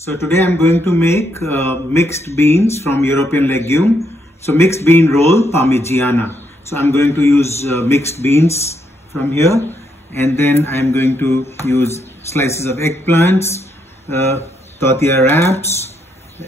So today I'm going to make uh, mixed beans from European legume. So mixed bean roll Parmigiana. So I'm going to use uh, mixed beans from here and then I'm going to use slices of eggplants, uh, tortilla wraps,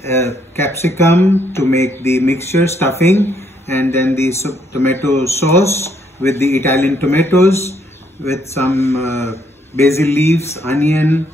uh, capsicum to make the mixture stuffing and then the tomato sauce with the Italian tomatoes with some uh, basil leaves, onion,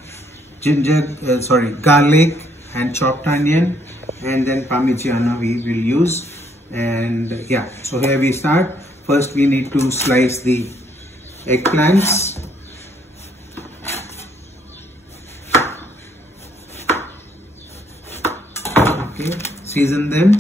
ginger, uh, sorry, garlic and chopped onion and then parmigiana we will use. And yeah so here we start. First we need to slice the eggplants. Okay season them.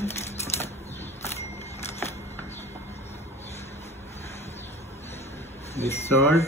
With salt.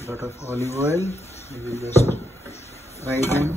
A lot of olive oil we will just fry them.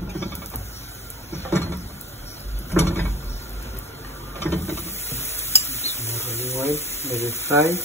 Some olive oil let it fry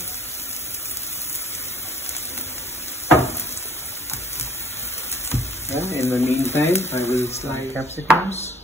yeah, in the meantime I will slice capsicums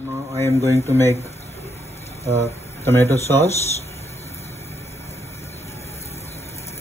Now I am going to make uh, tomato sauce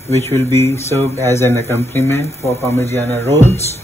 which will be served as an accompaniment for Parmigiana rolls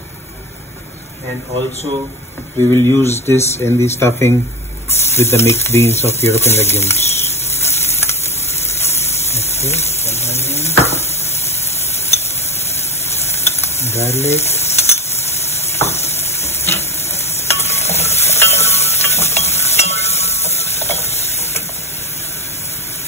and also we will use this in the stuffing with the mixed beans of European legumes. Okay, some onion, garlic,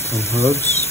some herbs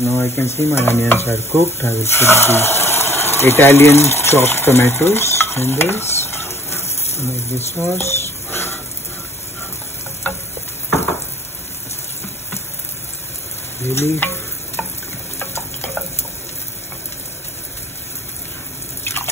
now I can see my onions are cooked. I will put the Italian chopped tomatoes in this. Make the sauce Really,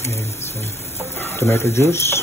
and some tomato juice.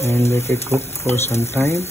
And let it cook for some time.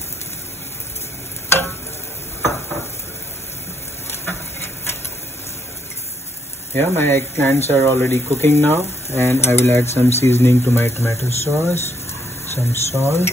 Yeah my eggplants are already cooking now. And I will add some seasoning to my tomato sauce some salt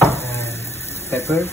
and pepper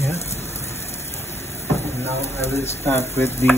yeah now I will start with the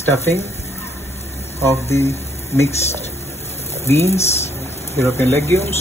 stuffing of the mixed beans European legumes.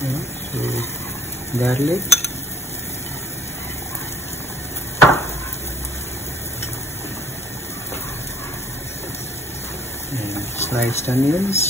Mm-hmm. So garlic. And sliced onions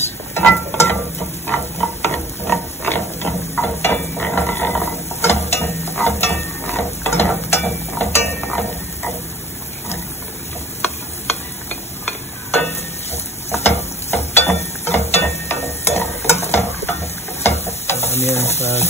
onions are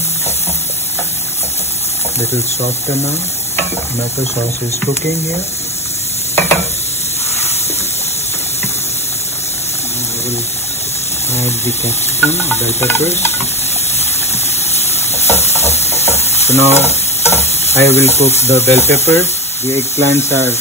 little softer now. Tomato sauce is cooking here. I will add the capsicum bell peppers. So now I will cook the bell peppers. the eggplants are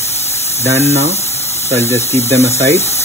done now so I'll just keep them aside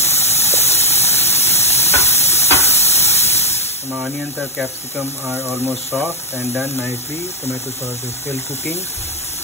my onions or capsicum are almost soft and done nicely tomato sauce is still cooking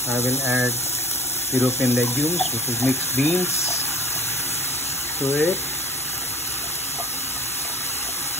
I will add European legumes which is mixed beans to it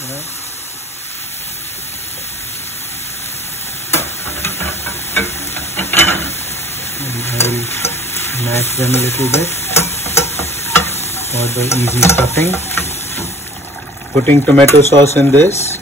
yeah. I will mash them a little bit for the easy stuffing. Putting tomato sauce in this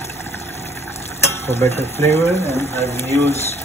for better flavor and I will use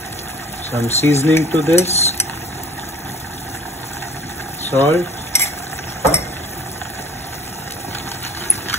some seasoning to this. Salt.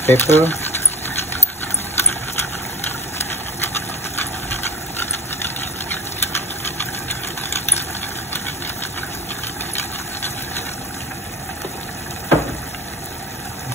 Pepper.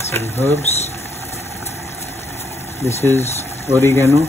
Some herbs. This is oregano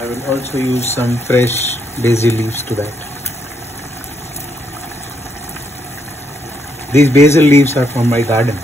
I will also use some fresh basil leaves to that these basil leaves are from my garden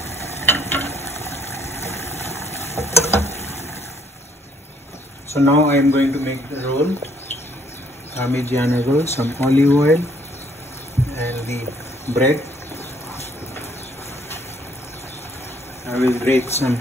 so now I am going to make the roll Parmigiana roll some olive oil and the bread. I will grate some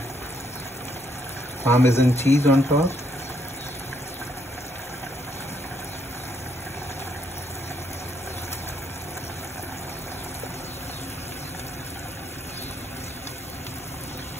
parmesan cheese on top.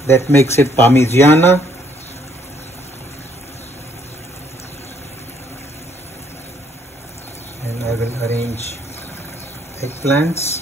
That makes it Parmigiana. And I will arrange eggplants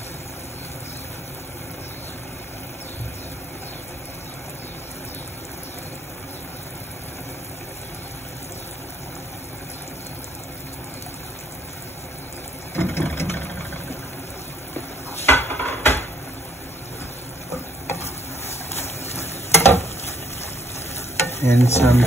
and some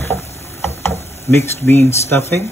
mixed bean stuffing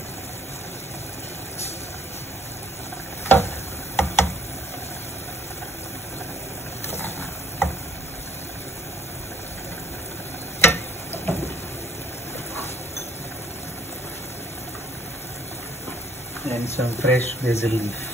and some fresh basil leaf.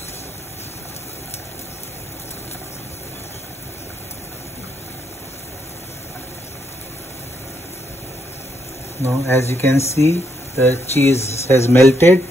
Now as you can see the cheese has melted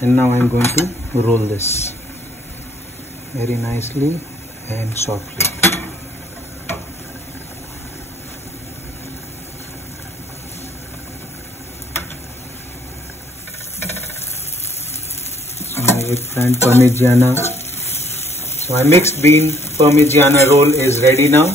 and now I'm going to roll this very nicely and softly. my eggplant parmigiana. So my mixed bean parmigiana roll is ready now.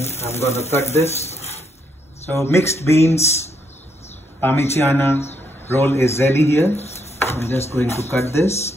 And I'm going to cut this. So mixed beans parmigiana roll is ready here. I'm just going to cut this.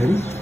Ready?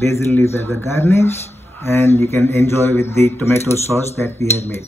Basil leaf as a garnish and you can enjoy with the tomato sauce that we have made.